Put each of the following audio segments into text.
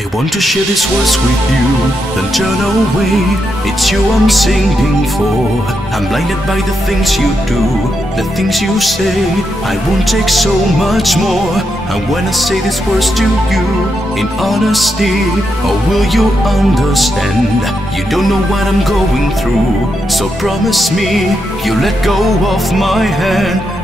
I want to share these words with you, then turn away. It's you I'm singing for. I'm blinded by the things you do, the things you say. I won't take so much more. And when I say these words to you in honesty, or will you understand? You don't know what I'm going through, so promise me you let go of my hand.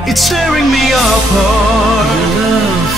It's tearing me apart.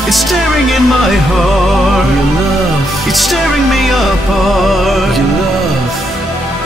It's tearing in my heart.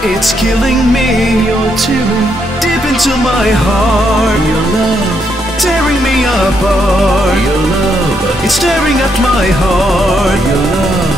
It's killing me you're tearing, deep into my heart. your love, Tearing me apart. your love, It's tearing at my heart. your love,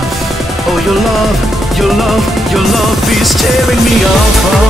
Oh, your love, your love, your love is tearing me apart.